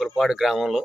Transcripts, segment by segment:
బాపులపాడు గ్రామంలో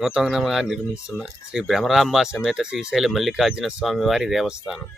నూతనంగా నిర్మిస్తున్న శ్రీ భ్రమరాంబ సమేత శ్రీశైల మల్లికార్జున స్వామి వారి దేవస్థానం.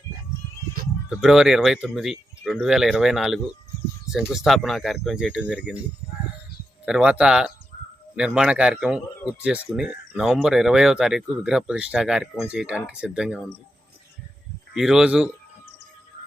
ఫిబ్రవరి ఇరవై తొమ్మిది రెండు వేల ఇరవై నాలుగు శంకుస్థాపన కార్యక్రమం చేయడం జరిగింది. తర్వాత నిర్మాణ కార్యక్రమం పూర్తి చేసుకుని నవంబర్ ఇరవయో తారీఖు విగ్రహ ప్రతిష్టా కార్యక్రమం చేయడానికి సిద్ధంగా ఉంది. ఈరోజు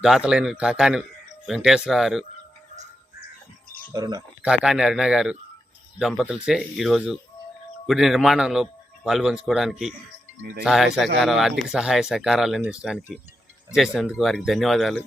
దాతలైన కాకాని వెంకటేశ్వర గారు కాకాని అరుణ గారు దంపతులచే ఈరోజు గుడి నిర్మాణంలో పాల్పంచుకోవడానికి సహాయ సహకారాలు ఆర్థిక సహాయ సహకారాలు అందించడానికి చేసినందుకు వారికి ధన్యవాదాలు.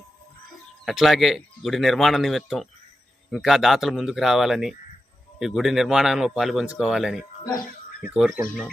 అట్లాగే గుడి నిర్మాణ నిమిత్తం ఇంకా దాతలు ముందుకు రావాలని ఈ గుడి నిర్మాణంలో పాల్పంచుకోవాలని కోరుకుంటున్నాం.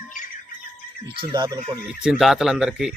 ఇచ్చిన దాతలు ఇచ్చిన దాతలందరికీ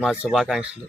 మా శుభాకాంక్షలు.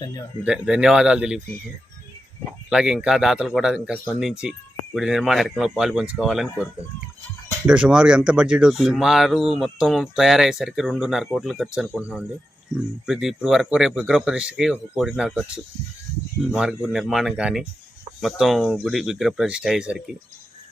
ధన్యవాదాలు. ధన్యవాదాలు తెలియజేస్తున్నాం అలాగే ఇంకా దాతలు కూడా ఇంకా స్పందించి గుడి నిర్మాణ కార్యక్రమంలో పాల్పంచుకోవాలని కోరుకుంటున్నాం. అంటే సుమారుగా ఎంత బడ్జెట్ అవుతుంది? సుమారు మొత్తం తయారయ్యేసరికి రెండున్నర కోట్లు ఖర్చు అనుకుంటున్నాం అండి. ఇప్పుడు ఇది ఇప్పుడు వరకు రేపు విగ్రహ ప్రతిష్టకి ఒక కోటిన్నర ఖర్చు. మార్గ నిర్మాణం కానీ మొత్తం గుడి విగ్రహ ప్రతిష్ట అయ్యేసరికి.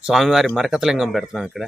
స్వామివారి మరకతలింగం పెడుతున్నాం ఇక్కడ.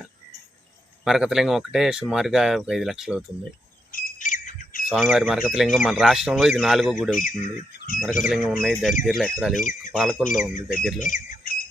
మరకతలింగం ఒకటే సుమారుగా ఒక ఐదు లక్షలు అవుతుంది. స్వామివారి మరకతలింగం మన రాష్ట్రంలో ఇది నాలుగో గుడి అవుతుంది. మరకతలింగం ఉన్నాయి దగ్గరలో ఎక్కడా లేవు. పాలకొల్లో ఉంది దగ్గరలో.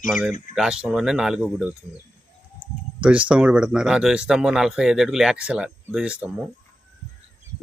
మన రాష్ట్రంలోనే నాలుగో గుడి అవుతుంది. ధ్వజస్తంభం కూడా పెడుతున్నారా? ఆ ధ్వజస్తంభం నలభై ఐదు అడుగులు యాక్సల ధ్వజస్తంభం.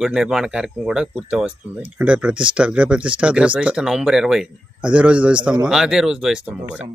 గుడి నిర్మాణ కార్యక్రమం కూడా పూర్తి వస్తుంది. అంటే ప్రతిష్ట విగ్రహ ప్రతిష్ట ప్రతిష్ట నవంబర్ ఇరవై అదే రోజు ధ్వజస్తంభం అదే రోజు ధ్వజస్తంభం కూడా.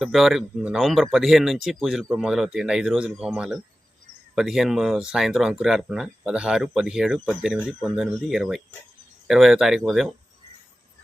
ఫిబ్రవరి నవంబర్ పదిహేను నుంచి పూజలు మొదలవుతాయండి. ఐదు రోజులు హోమాలు. పదిహేను సాయంత్రం అంకురార్పణ పదహారు పదిహేడు పద్దెనిమిది పంతొమ్మిది ఇరవై. ఇరవై తారీఖు ఉదయం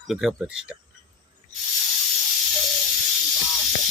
విగ్రహ ప్రతిష్ట.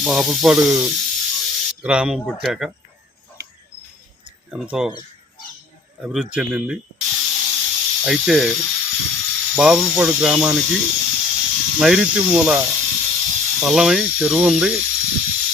బాపులపాడు గ్రామం పుట్టాక ఎంతో అభివృద్ధి చెందింది. అయితే బాపులపాడు గ్రామానికి నైరుతి మూల పల్లమై చెరువు ఉంది.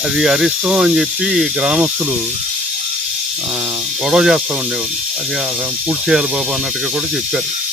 అది అరిష్టం అని చెప్పి గ్రామస్తులు గొడవ చేస్తూ ఉండేవాళ్ళు అది పూర్తి చేయాలి బాబు అన్నట్టుగా కూడా చెప్పారు.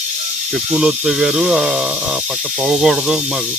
ఎక్కువ లోతు తవ్వారు ఆ- పక్క తవ్వకూడదు మాకు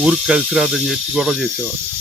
ఊరికి కలిసి రాదని చెప్పి గొడవ చేసేవారు.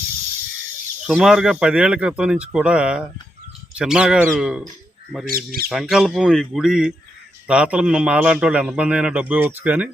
సుమారుగా పదేళ్ళ క్రితం నుంచి కూడా చిన్నగారు మరి ఇది సంకల్పం ఈ గుడి దాతలు మాలాంటి వాళ్ళు ఎంతమంది అయినా డబ్బు ఇవ్వచ్చు కానీ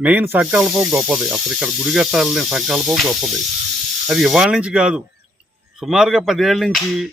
మెయిన్ సంకల్పం గొప్పది. అసలు ఇక్కడ గుడి కట్టాలనే సంకల్పం గొప్పది. అది ఇవాళ నుంచి కాదు. సుమారుగా పదేళ్ళ నుంచి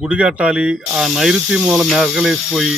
గుడి కట్టాలి ఆ నైరుతి మూల మెరకలేసిపోయి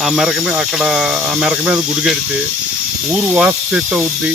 ఆ మెరక మీద అక్కడ ఆ మెరక మీద గుడి కడితే ఊరు వాసు సెట్ అవుద్ది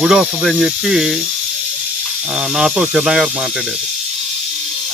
గుడి వస్తుంది అని చెప్పి నాతో చిన్నగారు మాట్లాడారు.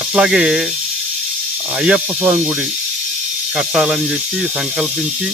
అట్లాగే అయ్యప్ప స్వామి గుడి కట్టాలని చెప్పి సంకల్పించి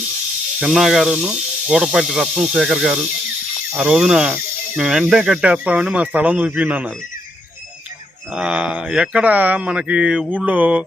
చిన్నగారును గూడపాటి రత్నం శేఖర్ గారు ఆ రోజున మేము వెంటనే కట్టేస్తామని మా స్థలం చూపిండి అన్నారు ఎక్కడ మనకి ఊళ్ళో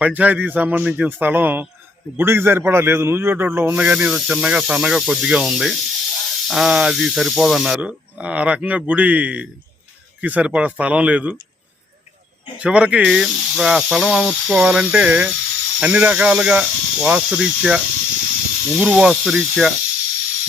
పంచాయతీకి సంబంధించిన స్థలం గుడికి సరిపడా లేదు. నూజివేటోడ్లో ఉంది కానీ ఇది చిన్నగా సన్నగా కొద్దిగా ఉంది. అది సరిపోదన్నారు. ఆ రకంగా గుడికి సరిపడా స్థలం లేదు. చివరికి ఆ స్థలం అమర్చుకోవాలంటే అన్ని రకాలుగా వాస్తురీత్యా ఊరు వాస్తురీత్యా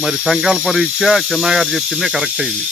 మరి సంకల్పరీత్యా చిన్నగారు చెప్పిందే కరెక్ట్ అయింది.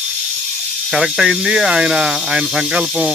కరెక్ట్ అయింది. ఆయన ఆయన సంకల్పం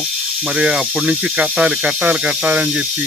మరి అప్పటి నుంచి కట్టాలి కట్టాలి కట్టాలని చెప్పి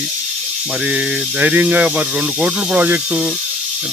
మరి ధైర్యంగా మరి రెండు కోట్ల ప్రాజెక్టు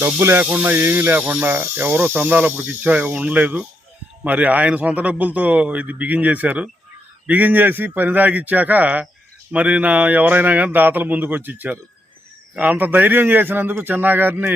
డబ్బు లేకుండా ఏమీ లేకుండా ఎవరో చందాలు అప్పటికి ఇచ్చా ఉండలేదు. మరి ఆయన సొంత డబ్బులతో ఇది బిగిన్ చేశారు. బిగిన్ చేసి పని దాగిచ్చాక మరి నా ఎవరైనా కానీ దాతలు ముందుకు వచ్చి ఇచ్చారు. అంత ధైర్యం చేసినందుకు చిన్నా గారిని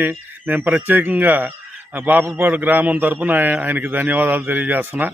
నేను ప్రత్యేకంగా బాపలపాడు బాపులపాడు గ్రామం తరఫున ఆయనకి ధన్యవాదాలు తెలియజేస్తున్నా.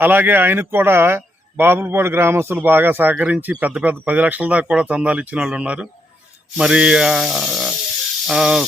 అలాగే ఆయనకు కూడా బాపులపాడు గ్రామస్తులు బాగా సహకరించి పెద్ద పెద్ద పది లక్షల దాకా కూడా చందాలు ఇచ్చిన వాళ్ళు ఉన్నారు. మరి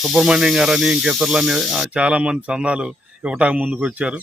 సుబ్రహ్మణ్యం గారని ఇంకితరులని చాలామంది చందాలు ఇవ్వటానికి ముందుకు వచ్చారు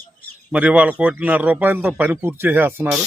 మరి వాళ్ళ కోటిన్నర రూపాయలతో పని పూర్తి చేసేస్తున్నారు.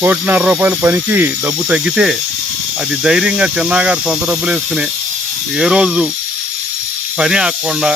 కోటిన్నర రూపాయల పనికి డబ్బు తగ్గితే అది ధైర్యంగా చిన్నగారు సొంత డబ్బులు వేసుకునే ఏ రోజు పని ఆకుండా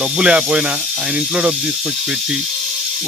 డబ్బు లేకపోయినా ఆయన ఇంట్లో డబ్బు తీసుకొచ్చి పెట్టి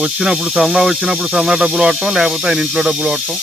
వచ్చినప్పుడు చందా వచ్చినప్పుడు చందా డబ్బులు వాడటం లేకపోతే ఆయన ఇంట్లో డబ్బులు వాడటం.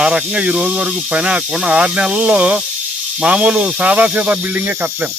ఆ రకంగా ఈ రోజు వరకు పని ఆకుండా ఆరు నెలల్లో మామూలు సాదా సీదా బిల్డింగే కట్టలేము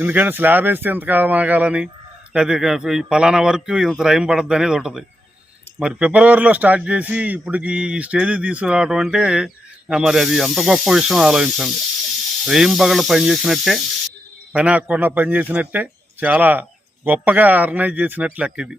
ఎందుకంటే స్లాబ్ వేస్తే ఇంతకాలం ఆగాలని లేదా ఫలానా వరకు ఇంత టైం పడద్దు అనేది ఉంటుంది. మరి ఫిబ్రవరిలో స్టార్ట్ చేసి ఇప్పటికి ఈ స్టేజ్ తీసుకురావడం అంటే మరి అది ఎంత గొప్ప విషయం ఆలోచించండి. రేయం పగలు పనిచేసినట్టే పని ఆకుండా పనిచేసినట్టే చాలా గొప్పగా ఆర్గనైజ్ చేసినట్లు లెక్క ఇది.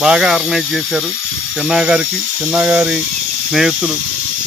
బాగా ఆర్గనైజ్ చేశారు చిన్నగారికి చిన్నగారి స్నేహితులు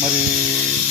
మరి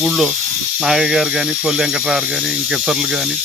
ఊళ్ళో నాగయ్య గారు కానీ కొల్లి వెంకటరావు కానీ ఇంకితరులు కానీ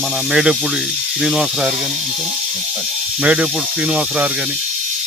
మన మేడపూడి శ్రీనివాసరావు కానీ ఇంకా మేడపూడి శ్రీనివాసరావు కానీ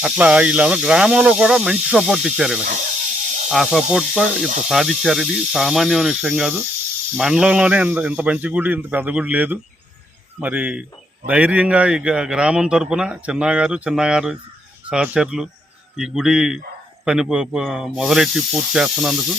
అట్లా వీళ్ళందరూ గ్రామంలో కూడా మంచి సపోర్ట్ ఇచ్చారు వీళ్ళకి. ఆ సపోర్ట్తో ఇంత సాధించారు ఇది. సామాన్యమైన విషయం కాదు. మండలంలోనే ఇంత ఇంత మంచి గుడి ఇంత పెద్ద గుడి లేదు. మరి ధైర్యంగా ఈ గ్రామం తరపున చిన్నగారు చిన్నగారు సహచరులు ఈ గుడి పని మొదలెట్టి పూర్తి చేస్తున్నందుకు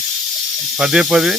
పదే పదే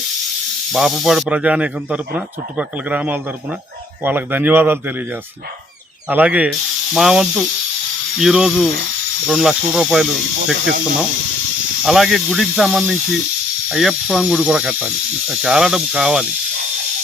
బాపపాడు ప్రజానీకం తరపున చుట్టుపక్కల గ్రామాల తరపున వాళ్ళకి ధన్యవాదాలు తెలియజేస్తున్నాం. అలాగే మా వంతు ఈరోజు రెండు లక్షల రూపాయలు చెక్కిస్తున్నాం. అలాగే గుడికి సంబంధించి అయ్యప్ప స్వామి గుడి కూడా కట్టాలి. ఇంకా చాలా డబ్బు కావాలి.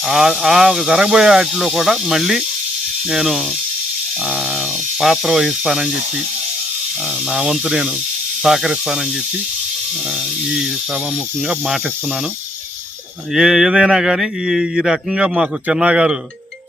ఆ- ఆ జరగబోయే వాటిలో కూడా మళ్ళీ నేను పాత్ర వహిస్తానని చెప్పి నా వంతు నేను సహకరిస్తానని చెప్పి ఈ సభాముఖంగా మాటిస్తున్నాను. ఏ ఏదైనా కానీ ఈ ఈ రకంగా మాకు చిన్నగారు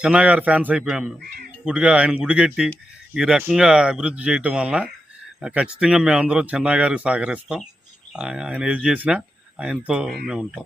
చిన్నగారు ఫ్యాన్స్ అయిపోయాం మేము. గుడిగా ఆయన గుడిగెట్టి ఈ రకంగా అభివృద్ధి చేయటం వలన ఖచ్చితంగా మేమందరం చిన్నగారికి సహకరిస్తాం. ఆయన ఏది చేసినా ఆయనతో మేము ఉంటాం.